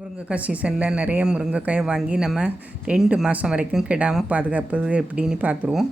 முருங்கைக்காய் சீசனில் நிறைய முருங்கைக்காயை வாங்கி நம்ம ரெண்டு மாதம் வரைக்கும் கெடாமல் பாதுகாப்பது எப்படின்னு பார்த்துருவோம்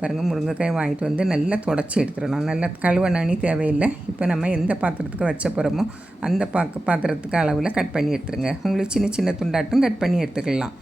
பாருங்கள் முருங்கைக்காயை வாங்கிட்டு வந்து நல்லா தொடச்சி எடுத்துடணும். நல்லா கழுவணி தேவையில்லை. இப்போ நம்ம எந்த பாத்திரத்துக்கு வச்ச போகிறோமோ அந்த பாக்க பாத்திரத்துக்கு அளவில் கட் பண்ணி எடுத்துருங்க. உங்களுக்கு சின்ன சின்ன துண்டாட்டும் கட் பண்ணி எடுத்துக்கலாம்.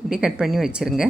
இப்படி கட் பண்ணி வச்சுருங்க.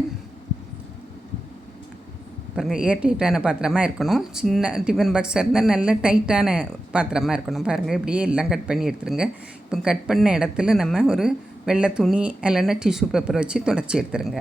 பாருங்கள் ஏர் டைட்டான பாத்திரமாக இருக்கணும். சின்ன டிஃபன் பாக்ஸாக இருந்தால் நல்ல டைட்டான பாத்திரமாக இருக்கணும். பாருங்கள் இப்படியே எல்லாம் கட் பண்ணி எடுத்துருங்க. இப்போ கட் பண்ண இடத்துல நம்ம ஒரு வெள்ளை துணி இல்லைன்னா டிஷ்யூ பேப்பர் வச்சு தொடச்சி எடுத்துருங்க.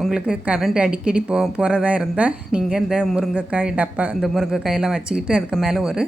உங்களுக்கு கரண்ட் அடிக்கடி போ போகிறதா இருந்தால் நீங்கள் இந்த முருங்கைக்காய் டப்பா இந்த முருங்கைக்காயெல்லாம் வச்சுக்கிட்டு அதுக்கு மேலே ஒரு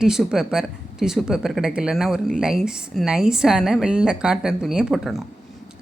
டிஷ்யூ பேப்பர் டிஷ்யூ பேப்பர் கிடைக்கலன்னா ஒரு லைஸ் நைஸான வெள்ளை காட்டன் துணியை போட்டுடணும்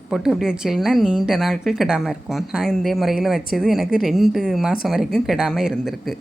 போட்டு அப்படி வச்சிங்கன்னா நீண்ட நாட்கள் கெடாமல் இருக்கும். நான் இந்த முறையில் வச்சது எனக்கு ரெண்டு மாதம் வரைக்கும் கெடாமல் இருந்திருக்கு.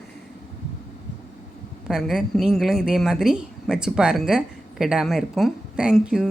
பாருங்கள் நீங்களும் இதே மாதிரி வச்சு பாருங்கள் கெடாமல் இருக்கும். தேங்க்யூ